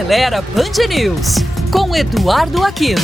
Acelera Band News, com Eduardo Aquino.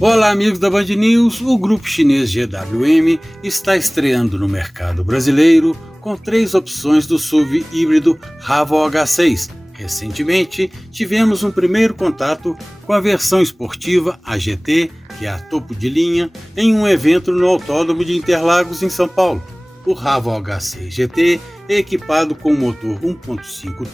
Olá, amigos da Band News. O grupo chinês GWM está estreando no mercado brasileiro com três opções do SUV híbrido Ravo H6. Recentemente, tivemos um primeiro contato com a versão esportiva AGT, que é a topo de linha, em um evento no Autódromo de Interlagos, em São Paulo. O Ravo HC GT é equipado com motor 1.5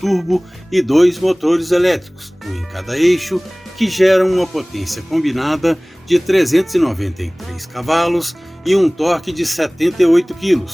turbo e dois motores elétricos, um em cada eixo, que geram uma potência combinada de 393 cavalos e um torque de 78 kg.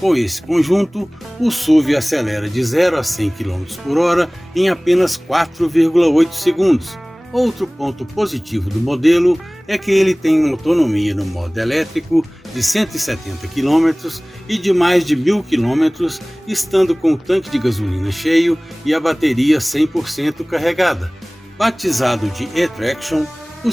Com esse conjunto, o SUV acelera de 0 a 100 km por hora em apenas 4,8 segundos, Outro ponto positivo do modelo é que ele tem uma autonomia no modo elétrico de 170 km e de mais de 1000 km, estando com o tanque de gasolina cheio e a bateria 100% carregada. Batizado de e-traction, o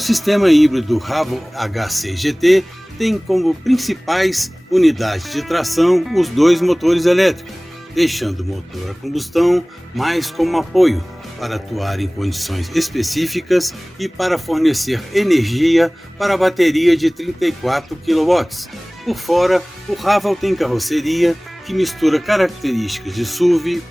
sistema híbrido Ravo HC GT tem como principais unidades de tração os dois motores elétricos, deixando o motor a combustão mais como apoio para atuar em condições específicas e para fornecer energia para a bateria de 34 kW. Por fora, o Raval tem carroceria que mistura características de SUV,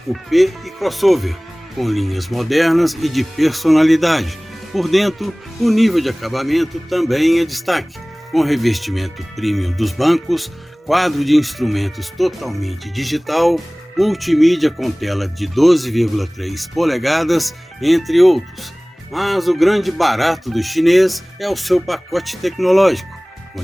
coupé e crossover, com linhas modernas e de personalidade. Por dentro, o nível de acabamento também é destaque, com revestimento premium dos bancos, quadro de instrumentos totalmente digital, multimídia com tela de 12,3 polegadas, entre outros. Mas o grande barato do chinês é o seu pacote tecnológico, com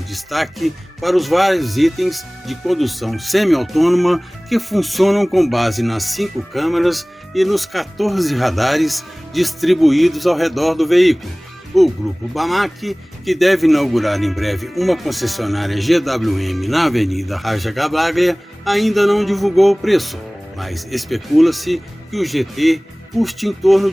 destaque para os vários itens de condução semi-autônoma que funcionam com base nas cinco câmeras e nos 14 radares distribuídos ao redor do veículo. O grupo Bamac, que deve inaugurar em breve uma concessionária GWM na Avenida Raja Gabaglia, ainda não divulgou o preço, mas especula-se que o GT custe em torno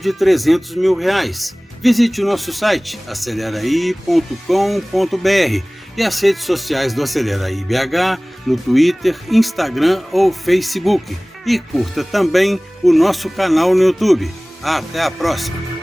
de 300 mil reais. Visite o nosso site aceleraí.com.br e as redes sociais do Aceleraí BH no Twitter, Instagram ou Facebook. E curta também o nosso canal no YouTube. Até a próxima!